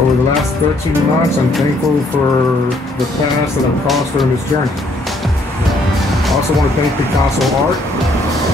over the last 13 months. I'm thankful for the past that I've crossed during this journey. I also want to thank Picasso Art,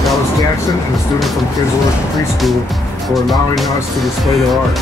Dallas Jackson, and the student from Kidz World Preschool for allowing us to display their art.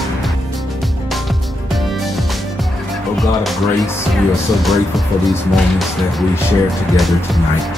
Oh God of grace, we are so grateful for these moments that we share together tonight.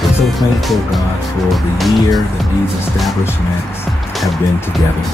We're so thankful, God, for the year that these establishments have been together.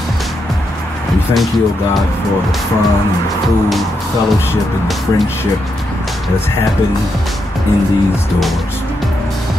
We thank you, oh God, for the fun and the food, the fellowship and the friendship that has happened in these doors.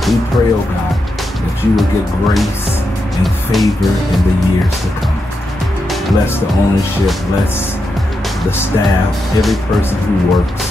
We pray, oh God, that you will give grace and favor in the years to come. Bless the ownership, bless the staff, every person who works,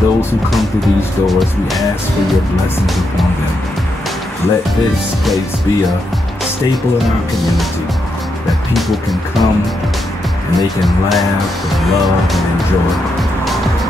those who come through these doors, we ask for your blessings upon them. Let this place be a staple in our community that people can come and they can laugh and love and enjoy.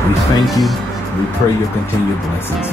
We thank you. We pray your continued blessings.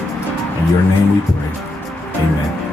In your name we pray. Amen.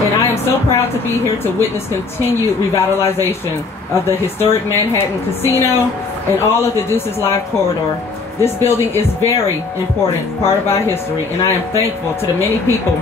And I am so proud to be here to witness continued revitalization of the historic Manhattan Casino and all of the Deuces Live corridor. This building is very important part of our history, and I am thankful to the many people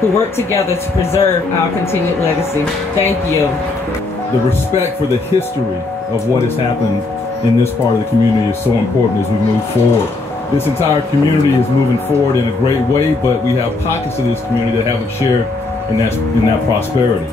who work together to preserve our continued legacy. Thank you. The respect for the history of what has happened in this part of the community is so important as we move forward. This entire community is moving forward in a great way, but we have pockets of this community that haven't shared in that, in that prosperity.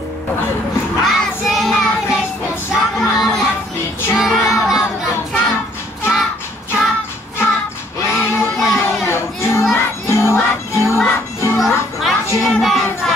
Then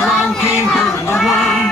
along came Herman the Worm,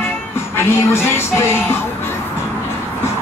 and he was this big.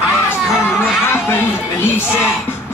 I asked Herman what happened, and he said,